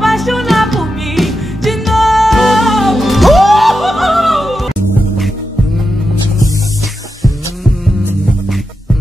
apaixonar por mim de novo.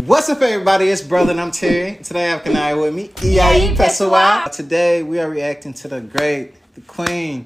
What's up, everybody? It's brother and I'm Terry. Today I have Kaniyia with me. E aí, pessoal. Today we are reacting to the great, the queen,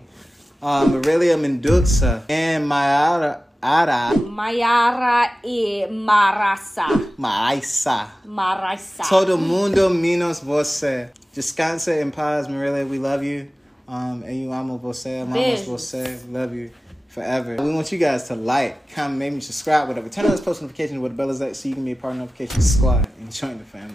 uh, Marilia Mendonça and Maiara Ara Maiara e Marassa. Maraisa. Marassa. Todo mundo menos você. Descansa em paz, Marilia. We love you. Um, and you amo você, amamos Beijos. você. Love you forever. We want you guys to like, comment, maybe subscribe, whatever. Turn on those post notifications with the bell is at so you can be a part of the notification squad and join the family.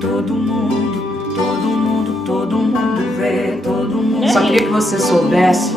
Todo mundo, todo mundo, todo mundo vê, todo mundo. Só queria que você soubesse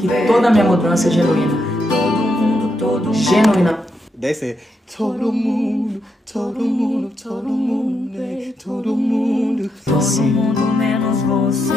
que toda a minha mudança é genuína. Todo mundo, todo mundo. Genuína. They said, todo mundo, todo mundo, todo mundo, né? todo mundo. Todo mundo menos você.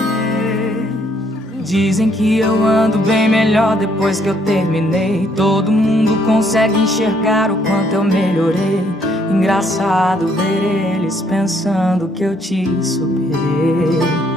Dizem que eu ando bem melhor depois que eu terminei. Todo mundo consegue enxergar o quanto eu melhorei. Engraçado ver eles pensando que eu te superei.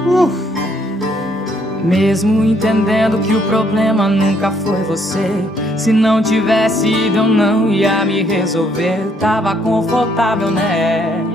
Mesmo entendendo que o problema nunca foi você. Se não tivesse ido, eu não ia me resolver. Tava confortável, né?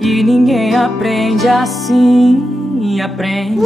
E ninguém aprende assim, aprende.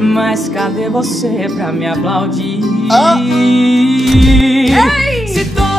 Mas cadê você pra me aplaudir? Se todo mundo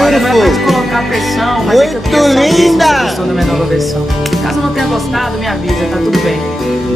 Olha, não é pra te colocar pressão, mas é que eu queria Muito linda! você gostou da minha nova versão. Caso não tenha gostado, me avisa, tá tudo bem.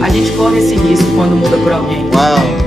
A gente corre esse risco quando muda por alguém. Wow.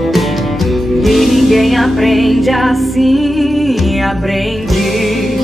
E ninguém aprende assim, aprende.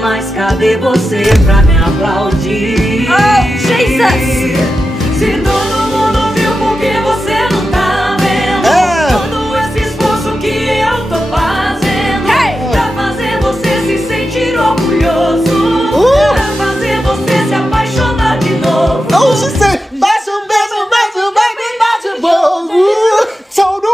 Mas cadê você pra me aplaudir? Oh, Jesus!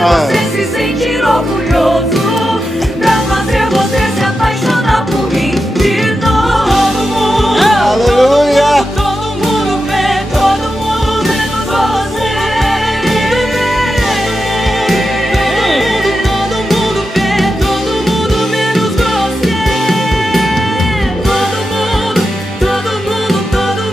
Você se sentir orgulhoso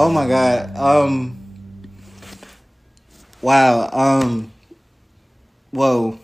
Oh my God. Um. Wow. Um. Whoa.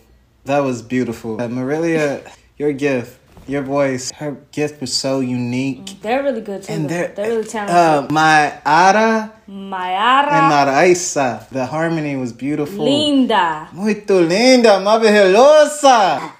That was beautiful. Uh, Marilia, your gift, your voice, her gift was so unique. They're really good too. And they're, They're really talented. Uh, my Ara Maiara and Maraisa. The harmony was beautiful. Linda. Muito linda, maravilhosa.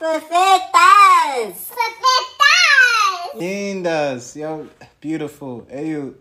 Perfeitas! Lindas. Yo, beautiful. Eu.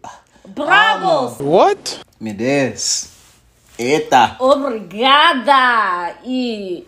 Bravos! What? Me des. Eita. Obrigada! E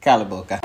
Cala a boca.